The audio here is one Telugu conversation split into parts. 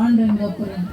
ஆண்டங்கபுரம்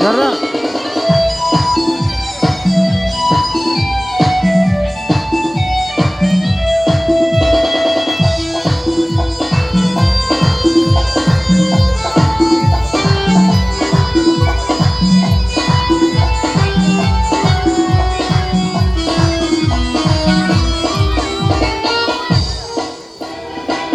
Garra.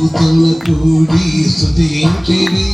దూతల కూడి స్తుతించిరి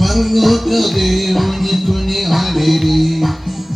పరలోక దేవుని కొని ఆడిరి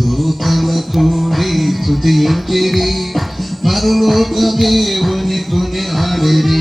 దూతల కూడి స్తుతించిరి పరలోక దేవుని కొని ఆడిరి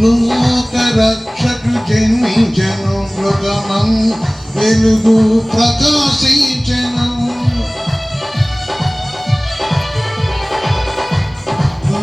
లోక రక్షకు జన్మించను మృగమం వెలుగు ప్రకాశించను.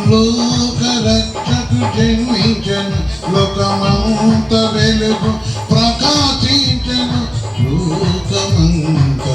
లోక రక్షకు జన్మించను లోకమంత వెలుగు ప్రకాశించను. లోకమంత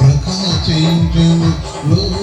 ప్రకాశించను. లోకమంత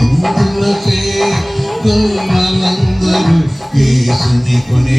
అందులకే గొల్లలందరూ యేసుని కొని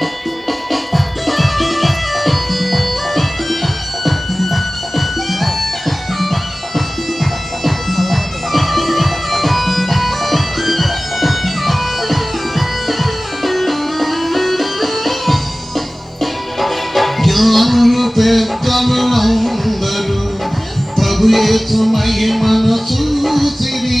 ప్రభు మహిమను చూసిరి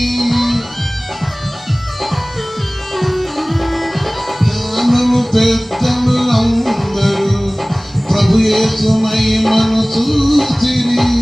జ్ఞానులు పెద్దలు అందరూ ప్రభు యేసు మహిమను చూసిరి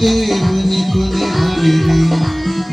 దేవుని కొని ఆడిరి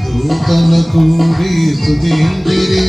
దూతల కూడి సుధీందిరి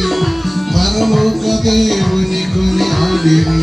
పరలోక దేవుని కొని హరిరి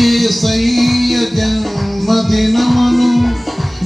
ఏ సయ్య జన్మదినమును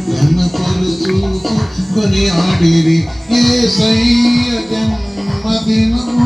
కనపరుచూ కొని ఆడిరి. ఏ సయ్య జన్మదినము